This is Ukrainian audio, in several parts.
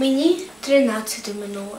Мені тринадцяти минуло.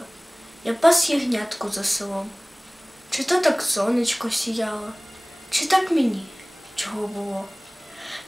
Я пас ягнятку за селом. Чи то так сонечко сіяло, чи так мені чого було.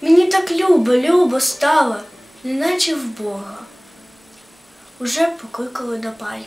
Мені так любо, любо стало, неначе в Бога. Уже покликали до паю.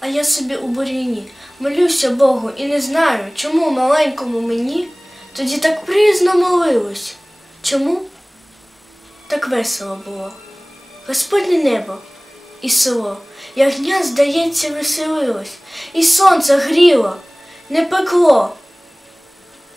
А я собі у бур'яні молюся Богу і не знаю, чому маленькому мені тоді так приязно молилось. Чому? Так весело було. Господнє небо і село, ягня, здається, веселилось, і сонце гріло, не пекло.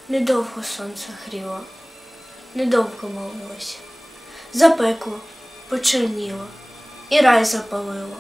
Недовго сонце гріло, недовго молилось. Запекло, почерніло, і рай запалило.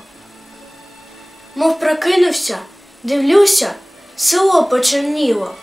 Мов прокинувся, дивлюся, село почерніло.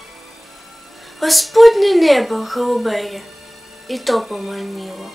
Господнє небо голубеє, і то помарніло.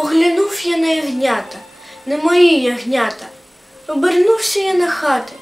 Поглянув я на ягнята, не мої ягнята. Обернувся я на хати,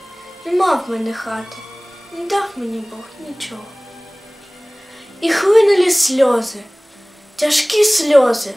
нема в мене хати, не дав мені Бог нічого. І хлинули сльози, тяжкі сльози.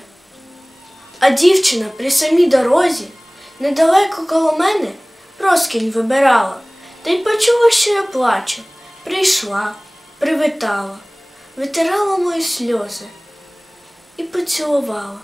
А дівчина при самій дорозі, недалеко коло мене, розкінь вибирала, та й почула, що я плачу. Прийшла, привітала, витирала мої сльози і поцілувала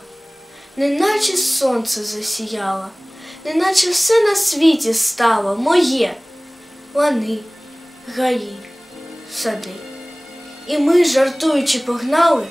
неначе сонце засіяло, неначе все на світі стало моє, лани, гаї, сади. І ми, жартуючи, погнали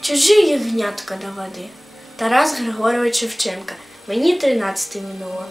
чужі ягнятка до води. Тарас Григорович Шевченка. Мені тринадцяти минуло.